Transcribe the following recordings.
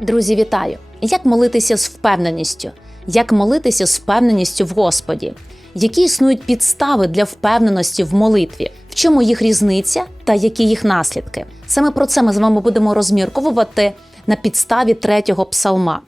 Друзі, вітаю! Як молитися з впевненістю? Як молитися з впевненістю в Господі? Які існують підстави для впевненості в молитві? В чому їх різниця та які їх наслідки? Саме про це ми з вами будемо розмірковувати на підставі третього псалма.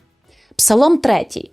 Псалом третій.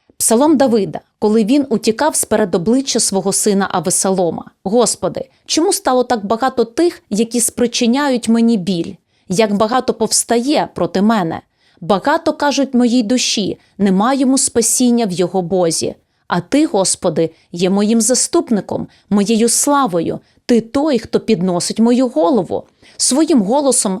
Псалом Давида, коли він утікав з перед обличчя свого сина Авесалома. Господи, чому стало так багато тих, які спричиняють мені біль? Як багато повстає проти мене? Багато кажуть моїй душі, нема йому спасіння в його Бозі. А ти, Господи, є моїм заступником, моєю славою. Ти той, хто підносить мою голову. Своїм голосом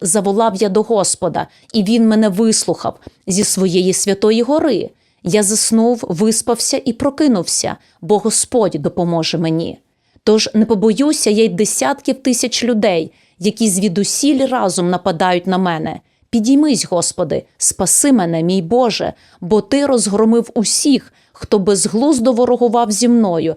заволав я до Господа, і він мене вислухав зі своєї святої гори. Я заснув, виспався і прокинувся, бо Господь допоможе мені. Тож не побоюся я й десятків тисяч людей, які звідусіль разом нападають на мене. Підіймись, Господи, спаси мене, мій Боже, бо Ти розгромив усіх, хто безглуздо ворогував зі мною,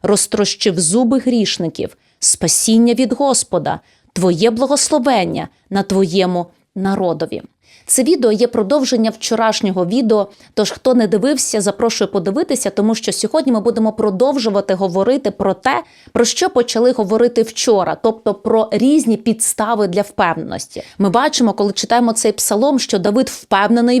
розтрощив зуби грішників, спасіння від Господа, Твоє благословення на Твоєму народові. Це відео є продовження вчорашнього відео. Тож, хто не дивився, запрошую подивитися, тому що сьогодні ми будемо продовжувати говорити про те, про що почали говорити вчора, тобто про різні підстави для впевненості. Ми бачимо, коли читаємо цей псалом, що Давид впевнений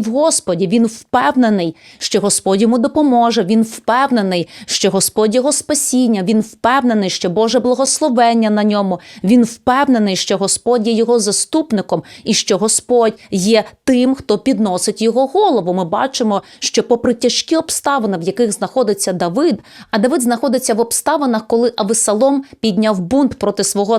в Господі. Він впевнений, що Господь йому допоможе. Він впевнений, що Господь його спасіння. Він впевнений, що Боже благословення на ньому. Він впевнений, що Господь є його заступником і що Господь є тим, хто підносить його голову. Ми бачимо, що, попри тяжкі обставини, в яких знаходиться Давид, а Давид знаходиться в обставинах, коли Авесалом підняв бунт проти свого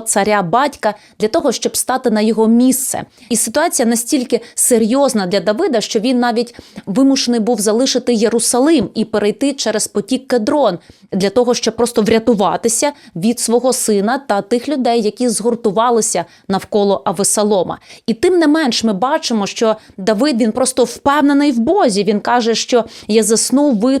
царя батька для того, щоб стати на його місце. І ситуація настільки серйозна для Давида, що він навіть вимушений був залишити Єрусалим і перейти через потік Кедрон для того, щоб просто врятуватися від свого сина та тих людей, які згуртувалися навколо Авесалома. І тим не менш, ми бачимо, що Давид він просто впевнений в Бозі. Він каже, що я заснув,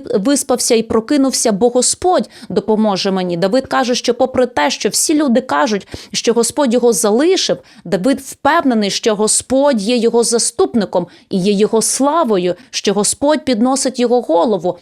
виспався і прокинувся, бо Господь допоможе мені. Давид каже, що, попри те, що всі люди кажуть, що Господь його залишив, Давид впевнений, що Господь є його заступником і є його славою, що Господь підносить його голову.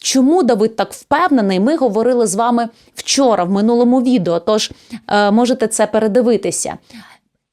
Чому Давид так впевнений? Ми говорили з вами вчора в минулому відео. Тож е, можете це передивитися.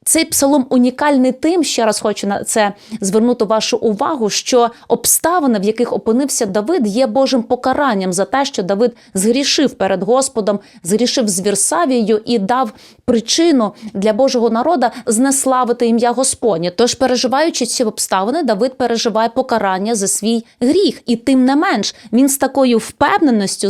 Цей псалом унікальний тим, ще раз хочу на це звернути вашу увагу, що обставини, в яких опинився Давид, є Божим покаранням за те, що Давид згрішив перед Господом, згрішив з Вірсавією і дав причину для Божого народа знеславити ім'я Господнє. Тож, переживаючи ці обставини, Давид переживає покарання за свій гріх, і тим не менш він з такою впевненістю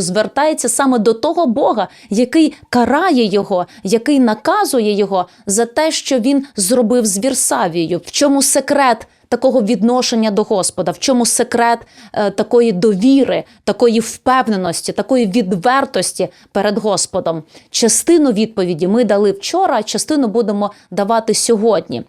звертається саме до того Бога, який карає його, який наказує його за те, що він зробив з Вірсавією. В чому секрет? Такого відношення до Господа, в чому секрет е, такої довіри, такої впевненості, такої відвертості перед Господом? Частину відповіді ми дали вчора, частину будемо давати сьогодні.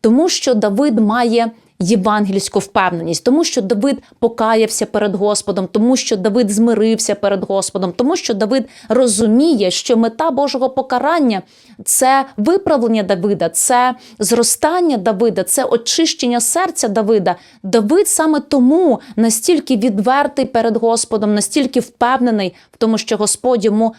Тому що Давид має євангельську впевненість, тому що Давид покаявся перед Господом, тому що Давид змирився перед Господом, тому що Давид розуміє, що мета Божого покарання це виправлення Давида, це зростання Давида, це очищення серця Давида. Давид саме тому настільки відвертий перед Господом, настільки впевнений в тому, що Господь йому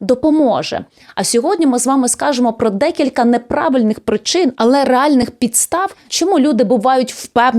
допоможе. А сьогодні ми з вами скажемо про декілька неправильних причин, але реальних підстав, чому люди бувають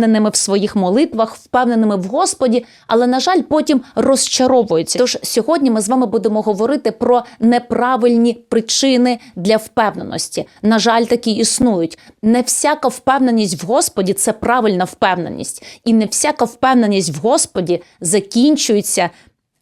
впевненими в своїх молитвах, впевненими в Господі, але, на жаль, потім розчаровуються. Тож сьогодні ми з вами будемо говорити про неправильні причини для впевненості. На жаль, такі існують. Не всяка впевненість в Господі це правильна впевненість, і не всяка впевненість в Господі закінчується.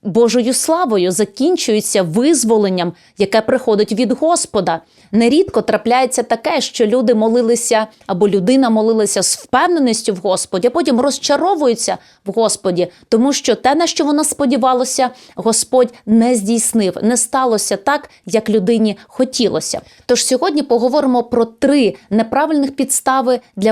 Божою славою закінчується визволенням, яке приходить від Господа. Нерідко трапляється таке, що люди молилися або людина молилася з впевненістю в Господі, а потім розчаровуються в Господі, тому що те, на що вона сподівалася, Господь не здійснив, не сталося так, як людині хотілося. Тож сьогодні поговоримо про три неправильних підстави для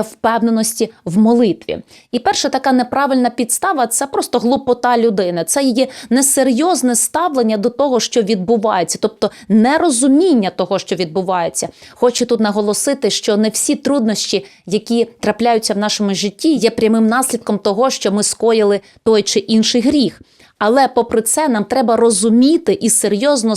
впевненості в молитві. І перша така неправильна підстава це просто глупота людини, це її не несерйозне ставлення до того, що відбувається, тобто нерозуміння того, що відбувається. Хочу тут наголосити, що не всі труднощі, які трапляються в нашому житті, є прямим наслідком того, що ми скоїли той чи інший гріх. Але попри це, нам треба розуміти і серйозно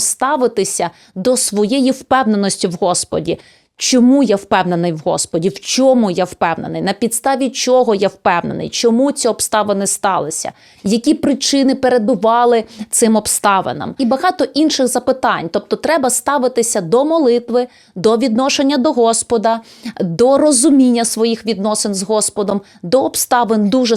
ставитися до своєї впевненості в Господі. Чому я впевнений в Господі? В чому я впевнений? На підставі чого я впевнений? Чому ці обставини сталися? Які причини передували цим обставинам? І багато інших запитань. Тобто, треба ставитися до молитви, до відношення до Господа, до розуміння своїх відносин з Господом, до обставин дуже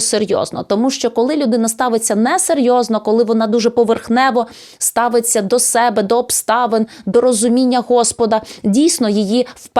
серйозно. Тому що коли людина ставиться несерйозно, коли вона дуже поверхнево ставиться до себе, до обставин, до розуміння Господа, дійсно її впевненість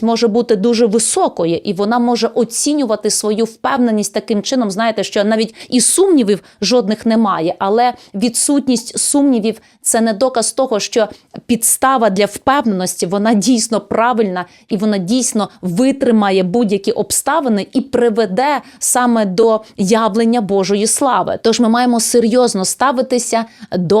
може бути дуже високою, і вона може оцінювати свою впевненість таким чином, знаєте, що навіть і сумнівів жодних немає, але відсутність сумнівів це не доказ того, що підстава для впевненості вона дійсно правильна і вона дійсно витримає будь-які обставини і приведе саме до явлення Божої слави. Тож ми маємо серйозно ставитися до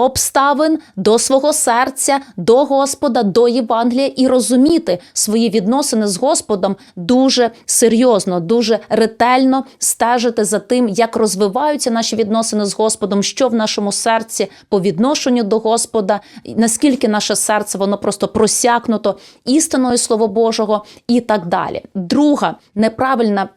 обставин, до свого серця, до Господа, до Євангелія і розуміти свої відносини з Господом дуже серйозно, дуже ретельно стежити за тим, як розвиваються наші відносини з Господом, що в нашому серці по відношенню до Господа, наскільки наше серце воно просто просякнуто істиною Слова Божого і так далі. Друга неправильна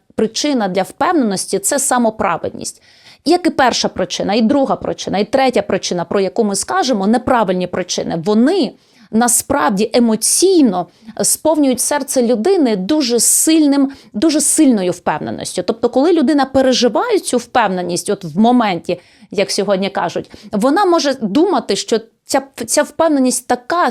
причина для впевненості це самоправедність. Як і перша причина, і друга причина, і третя причина, про яку ми скажемо, неправильні причини, вони насправді емоційно сповнюють серце людини дуже сильним, дуже сильною впевненістю. Тобто, коли людина переживає цю впевненість, от в моменті, як сьогодні кажуть, вона може думати, що Ця ця впевненість така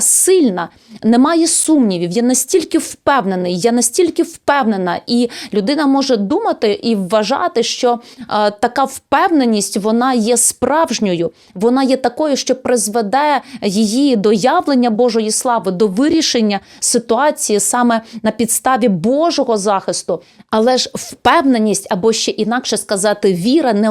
сильна, немає сумнівів. Я настільки впевнений, я настільки впевнена, і людина може думати і вважати, що е, така впевненість вона є справжньою, вона є такою, що призведе її до явлення Божої слави, до вирішення ситуації саме на підставі Божого захисту. Але ж впевненість, або ще інакше сказати, віра не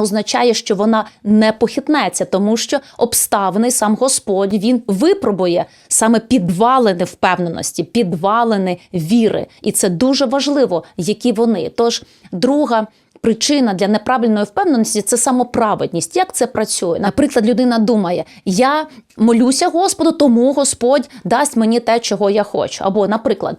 означає, що вона не похитнеться, тому що обставини сам Господь. Він випробує саме підвалини впевненості, підвалини віри, і це дуже важливо, які вони. Тож, друга. Причина для неправильної впевненості це самоправедність. Як це працює? Наприклад, людина думає: я молюся Господу, тому Господь дасть мені те, чого я хочу. Або, наприклад,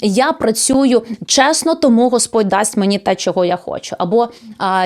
я працюю чесно, тому Господь дасть мені те, чого я хочу. Або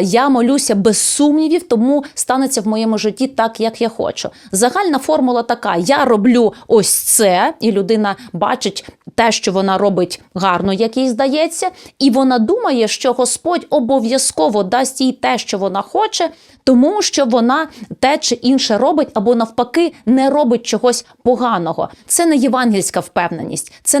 я молюся без сумнівів, тому станеться в моєму житті так, як я хочу. Загальна формула така: я роблю ось це, і людина бачить те, що вона робить гарно, як їй здається, і вона думає, що Господь обов'язково дасть їй те, що вона хоче, тому що вона те чи інше робить, або навпаки не робить чогось поганого. Це не євангельська впевненість, це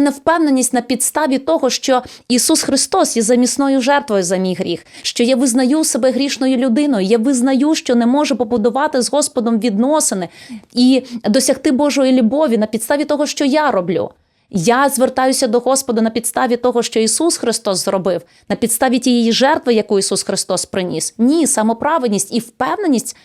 не впевненість на підставі того, що Ісус Христос є замісною жертвою за мій гріх, що я визнаю себе грішною людиною. Я визнаю, що не можу побудувати з Господом відносини і досягти Божої любові на підставі того, що я роблю. Я звертаюся до Господа на підставі того, що Ісус Христос зробив, на підставі тієї жертви, яку Ісус Христос приніс. Ні, самоправедність і впевненість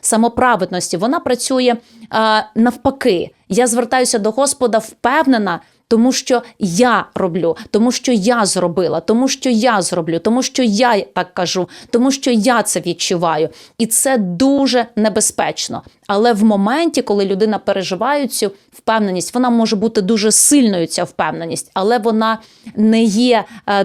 самоправедності вона працює а, навпаки. Я звертаюся до Господа впевнена. Тому що я роблю, тому що я зробила, тому що я зроблю, тому що я так кажу, тому що я це відчуваю. І це дуже небезпечно. Але в моменті, коли людина переживає цю впевненість, вона може бути дуже сильною, ця впевненість, але вона не є е,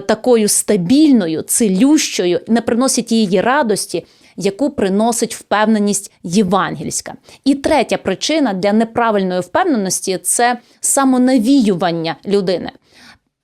такою стабільною, цілющою, не приносить її радості яку приносить впевненість євангельська. І третя причина для неправильної впевненості це самонавіювання людини.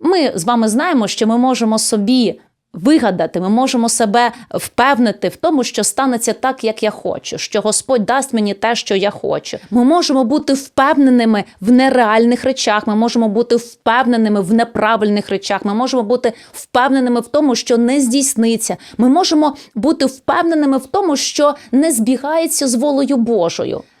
Ми з вами знаємо, що ми можемо собі вигадати, ми можемо себе впевнити в тому, що станеться так, як я хочу, що Господь дасть мені те, що я хочу. Ми можемо бути впевненими в нереальних речах, ми можемо бути впевненими в неправильних речах, ми можемо бути впевненими в тому, що не здійсниться. Ми можемо бути впевненими в тому, що не збігається з волею Божою.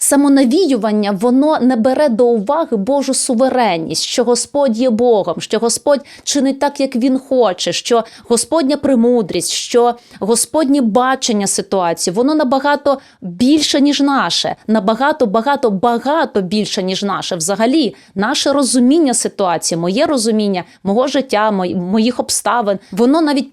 Самонавіювання воно не бере до уваги Божу суверенність, що Господь є Богом, що Господь чинить так, як Він хоче, що Господня премудрість, що Господнє бачення ситуації, воно набагато більше, ніж наше, набагато, багато, багато більше, ніж наше. Взагалі, наше розуміння ситуації, моє розуміння, мого життя, мої- моїх обставин, воно навіть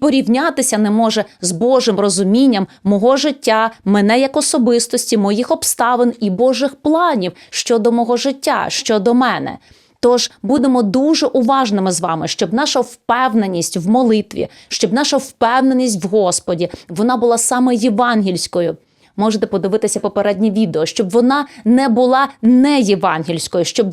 порівнятися не може з Божим розумінням мого життя, мене як особистості, моїх обставин і Божих планів щодо мого життя, щодо мене. Тож будемо дуже уважними з вами, щоб наша впевненість в молитві, щоб наша впевненість в Господі вона була саме євангельською. Можете подивитися попереднє відео, щоб вона не була не євангельською, щоб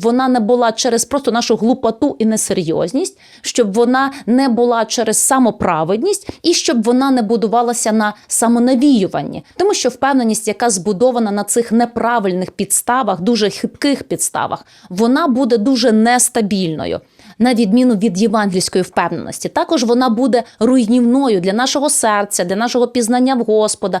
вона не була через просто нашу глупоту і несерйозність, щоб вона не була через самоправедність і щоб вона не будувалася на самонавіюванні, тому що впевненість, яка збудована на цих неправильних підставах, дуже хитких підставах, вона буде дуже нестабільною. На відміну від євангельської впевненості, також вона буде руйнівною для нашого серця, для нашого пізнання в Господа,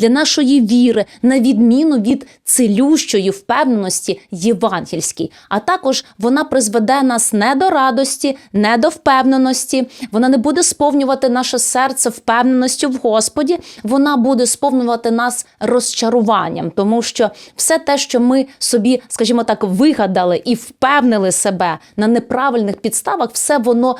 для нашої віри, на відміну від цілющої впевненості євангельській. А також вона призведе нас не до радості, не до впевненості. Вона не буде сповнювати наше серце впевненістю в Господі. Вона буде сповнювати нас розчаруванням, тому що все те, що ми собі, скажімо так, вигадали і впевнили себе на неправильних підставах, все воно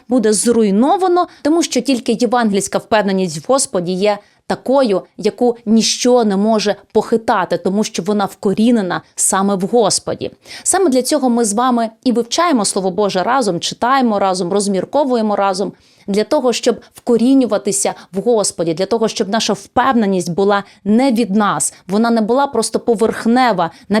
буде зруйновано, тому що тільки євангельська впевненість в Господі є. Такою, яку ніщо не може похитати, тому що вона вкорінена саме в Господі. Саме для цього ми з вами і вивчаємо Слово Боже разом, читаємо разом, розмірковуємо разом для того, щоб вкорінюватися в Господі, для того, щоб наша впевненість була не від нас, вона не була просто поверхнева на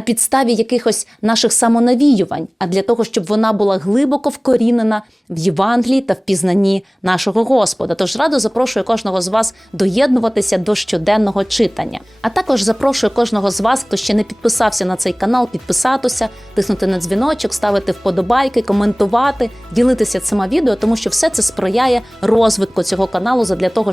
підставі якихось наших самонавіювань, а для того, щоб вона була глибоко вкорінена в Євангелії та в пізнанні нашого Господа. Тож радо запрошую кожного з вас доєднуватися до щоденного читання. А також запрошую кожного з вас, хто ще не підписався на цей канал, підписатися, тиснути на дзвіночок, ставити вподобайки, коментувати, ділитися цими відео, тому що все це сприяє розвитку цього каналу для того,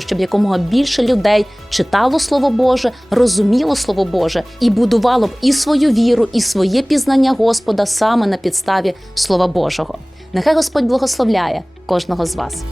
щоб якомога більше людей читало Слово Боже, розуміло Слово Боже і будувало б і свою віру, і своє пізнання Господа саме на підставі Слова Божого. Нехай Господь благословляє кожного з вас.